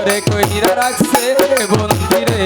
করে কইরা রাখছে বন্দিরে।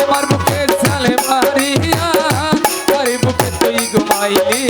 আমার বুকে চালে মারিয়া তার বুকে তুই ঘুমাইলি।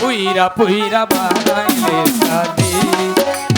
পুইরা পুইরা বানাইলে সালি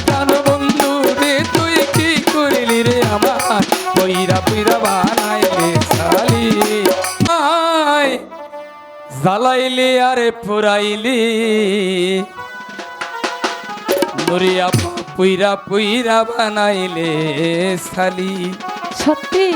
প্রাণ বন্ধু রে তুই কি করিলি রে আমার? পুইরা পুইরা বানাইলে সালি জ্বালাইলি আরে পুরাইলি নরিয়া পুইরা পুইরা বানাইলে সত্যি?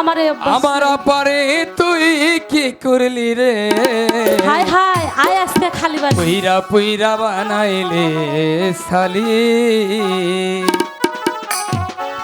আমার আমার পারে তুই কি করলি রে? হাই হাই আয় খালি বাড়ি। পুইরা পুইরা বানাইলে সালি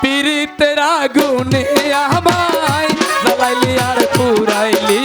পীড়িতের আগুনে আমায় জ্বালাইলি আর পুরাইলি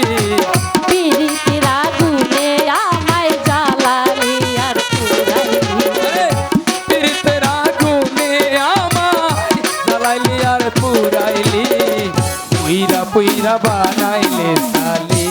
পুইরা বানাইলে সালি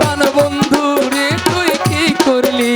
বান বন্ধু রে তুই কি করলি?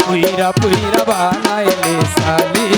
পুইরা পুইরা বানাইলে সালি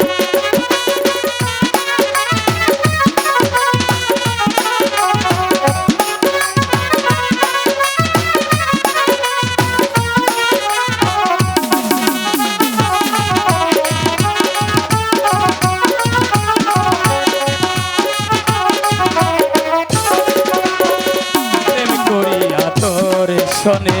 শনে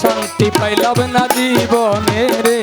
শান্তি পাইলাম না জীবনে রে।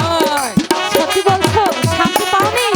আয় সত্যি বলছো? শান্তি পাওনি?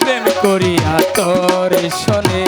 প্রেম করিয়া তোর শনে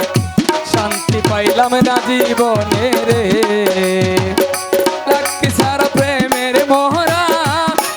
শান্তি পাইলাম না জীবনে রে। লাকি সারা প্রেমের মোহরা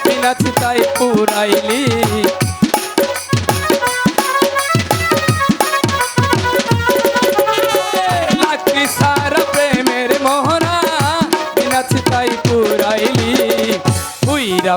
বিনা চিতাই পুরাইলি।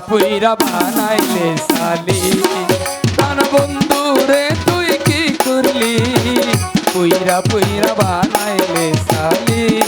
পুইরা বানাইলে সালি। তান বন্ধু রে তুই কি করলি? পুইরা পুইরা বানাইলে সালি।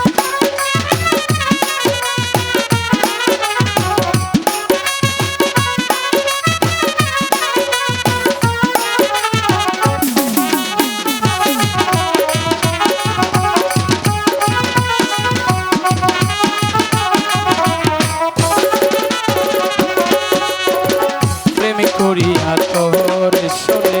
করিয়া তোর সরে,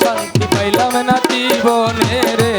শান্তি পাইলাম না জীবনে রে।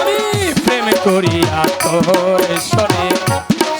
আমি প্রেম করিয়া তোর সরে,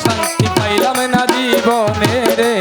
শান্তি পাইলাম না জীবনে রে।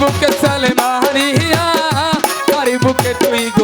বুকে চলে মারিয়া বুকে তুই ঘুমাইলি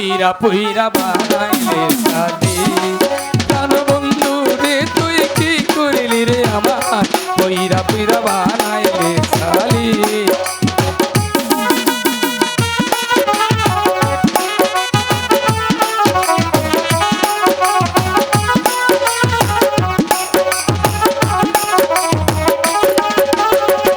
পুইরা পুইরা বানাইলে সাদি জানো বন্ধু রে, তুই কি করিলি রে আমার? পুইরা পুইরা বানাইলে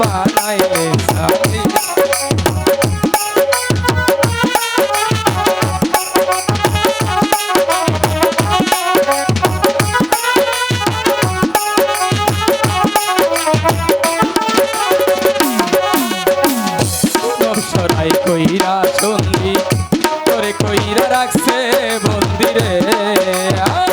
বানাইলে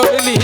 করলি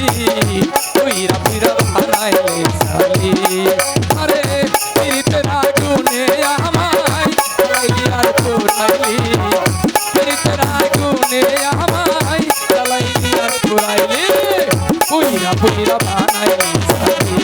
তুই রাবিরা বানাই সালি আরে প্রীতে রাগুনে আমায় আর পুরাইলি প্রীতে রাগুনে আমায় চালাইলি আর পুরাইলি তুই রাবিরা বানাই সালি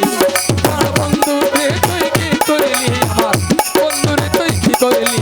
বন্ধু রে তুই কি করলি? আমার বন্ধু রে তুই কি করলি?